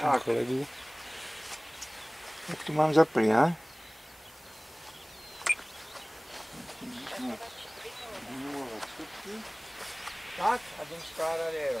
Tak. kolegů. Jak to mám zaplý, ne? Tak, a jdem skládat jelo.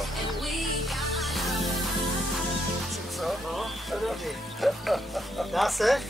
love and we got. Dá se?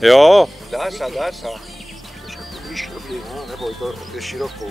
Jo, Dá se, dá se. Trošku blíž dobrý, no, nebo to je širokou.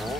No.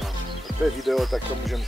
No, to je video, tak to můžeme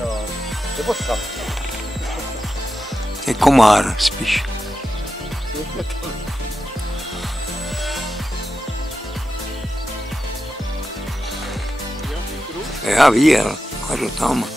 Não. Eu vou. É como ara, esse bicho. É, é. havia, agora toma.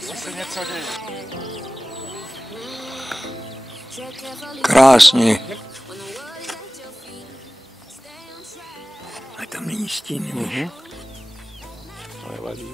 Você nem. Track. A tam není stín, to nevadí.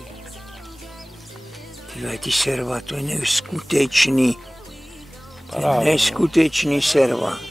Tyhle ty serva, to je neskutečný. To je Paráda, no. neskutečný serva.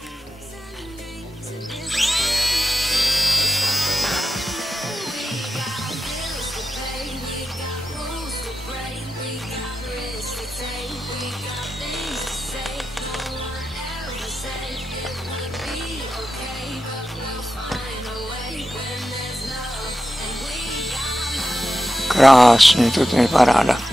Abraço e tudo em parada.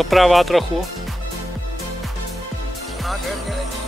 Doprava trochu. Nádherně.